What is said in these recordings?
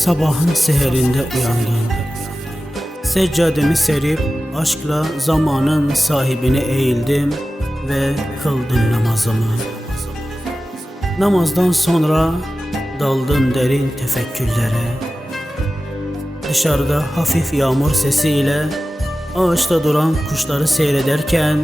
Sabahın seherinde uyandım. Seccademi serip aşkla zamanın sahibine eğildim ve kıldım namazımı. Namazdan sonra daldım derin tefekkürlere. Dışarıda hafif yağmur sesiyle ağaçta duran kuşları seyrederken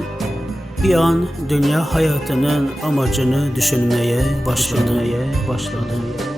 bir an dünya hayatının amacını düşünmeye başladım. başladım.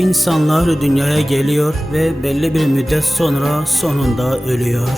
İnsanlar dünyaya geliyor ve belli bir müddet sonra sonunda ölüyor.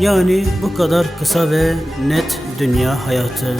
Yani bu kadar kısa ve net dünya hayatı.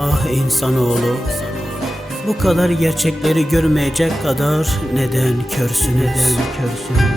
Ah insanoğlu, bu kadar gerçekleri görmeyecek kadar neden körsünüz? Neden körsünüz?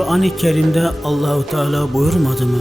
Kur'an-ı Kerim'de Allahu Teala buyurmadı mı?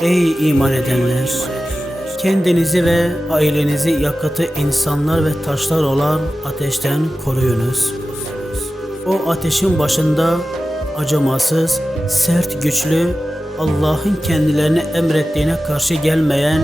Ey iman edenler! Kendinizi ve ailenizi yakıtı insanlar ve taşlar olan ateşten koruyunuz. O ateşin başında acımasız, sert güçlü, Allah'ın kendilerine emrettiğine karşı gelmeyen,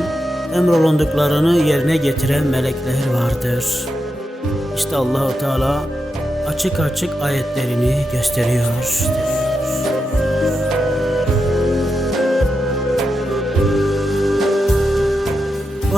emrolunduklarını yerine getiren melekler vardır. İşte Allahu Teala açık açık ayetlerini gösteriyor.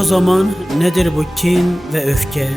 O zaman nedir bu kin ve öfke?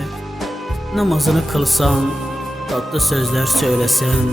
Namazını kılsan, tatlı sözler söylesen,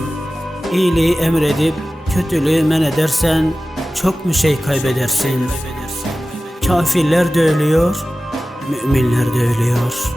iyiliği emredip kötülüğü men edersen çok mu şey kaybedersin? Kafirler de ölüyor, müminler de ölüyor.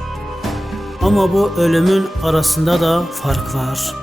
Ama bu ölümün arasında da fark var.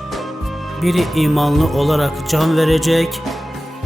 Biri imanlı olarak can verecek,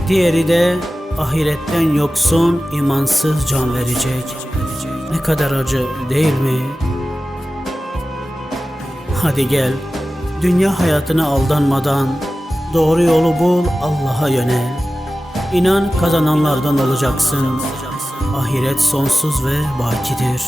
diğeri de ahiretten yoksun, imansız can verecek. Ne kadar acı değil mi? Hadi gel, dünya hayatına aldanmadan doğru yolu bul, Allah'a yönel. İnan kazananlardan olacaksın. Ahiret sonsuz ve bakidir.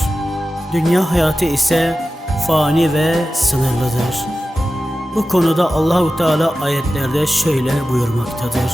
Dünya hayatı ise fani ve sınırlıdır. Bu konuda Allahu Teala ayetlerde şöyle buyurmaktadır.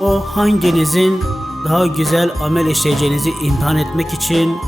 O hanginizin daha güzel amel işleyeceğinizi imtihan etmek için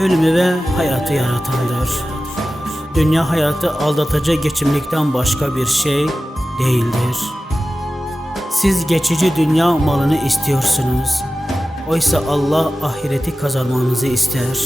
ölümü ve hayatı yaratandır. Dünya hayatı aldatıcı geçimlikten başka bir şey değildir. Siz geçici dünya malını istiyorsunuz. Oysa Allah ahireti kazanmanızı ister.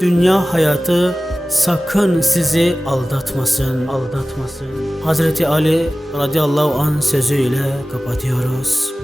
Dünya hayatı sakın sizi aldatmasın, aldatmasın. Hazreti Ali radıyallahu an sözüyle kapatıyoruz.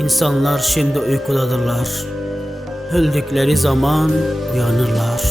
İnsanlar şimdi uykudadırlar. Öldükleri zaman uyanırlar.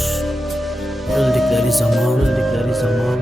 Öldükleri zaman, öldükleri zaman